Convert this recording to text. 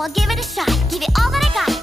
I'll give it a shot. Give it all that I got.